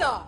winner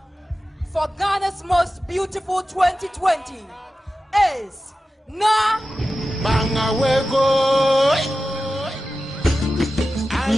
for Ghana's most beautiful 2020 is Na.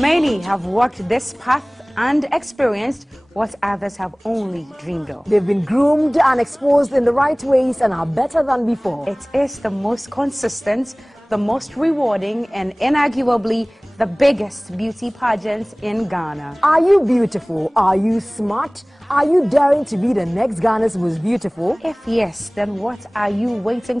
Many have walked this path and experienced what others have only dreamed of. They've been groomed and exposed in the right ways and are better than before. It is the most consistent, the most rewarding, and inarguably the biggest beauty pageant in Ghana. Are you beautiful? Are you smart? Are you daring to be the next Ghana's most beautiful? If yes, then what are you waiting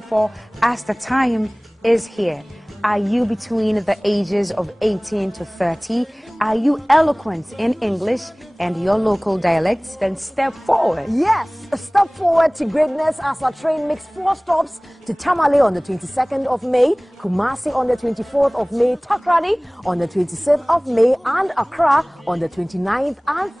for as the time is here? Are you between the ages of 18 to 30? Are you eloquent in English and your local dialects? Then step forward. Yes, step forward to greatness as our train makes four stops to Tamale on the 22nd of May, Kumasi on the 24th of May, Takoradi on the 26th of May, and Accra on the 29th and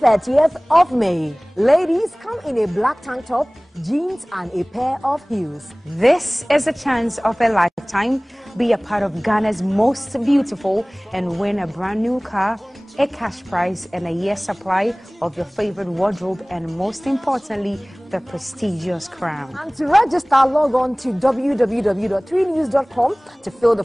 30th of May. Ladies, come in a black tank top, jeans, and a pair of heels. This is a chance of a lifetime. Be a part of Ghana's most beautiful and win a brand new car, a cash prize, and a year supply of your favorite wardrobe, and most importantly, the prestigious crown. And to register, log on to www.3news.com to fill the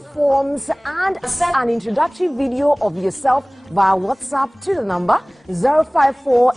forms and send an introductory video of yourself via WhatsApp to the number 054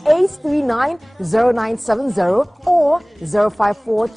or 054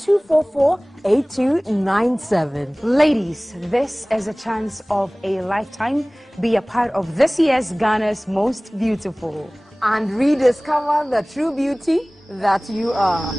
8297. Ladies, this is a chance of a lifetime. Be a part of this year's Ghana's most beautiful. And rediscover the true beauty that you are.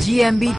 GMB